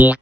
Yeah.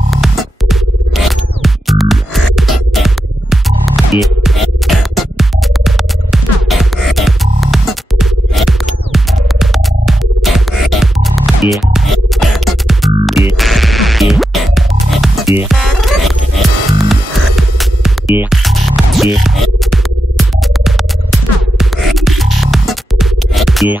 Yeah.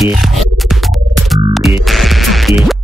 yeah, yeah, yeah.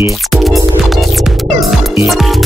e, e.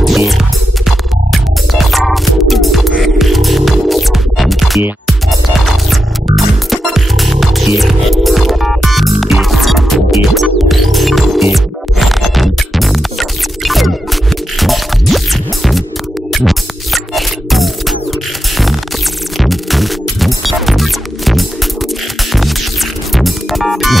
Thank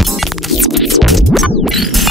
you.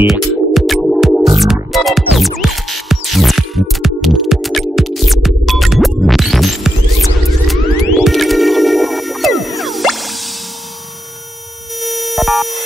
Yeah. you